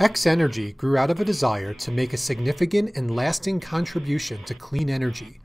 X Energy grew out of a desire to make a significant and lasting contribution to clean energy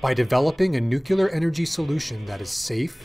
by developing a nuclear energy solution that is safe,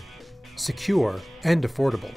secure, and affordable.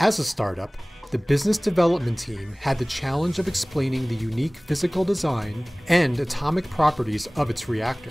As a startup, the business development team had the challenge of explaining the unique physical design and atomic properties of its reactor,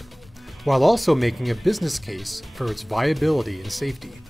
while also making a business case for its viability and safety.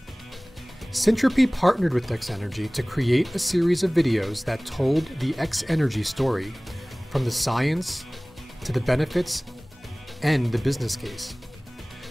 Syntropy partnered with X Energy to create a series of videos that told the X Energy story, from the science to the benefits and the business case.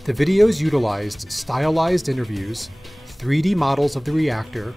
The videos utilized stylized interviews, 3D models of the reactor,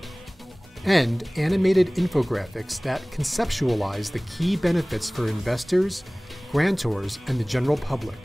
and animated infographics that conceptualize the key benefits for investors, grantors, and the general public.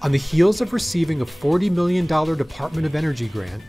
On the heels of receiving a $40 million Department of Energy grant,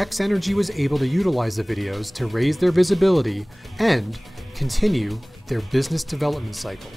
X Energy was able to utilize the videos to raise their visibility and continue their business development cycle.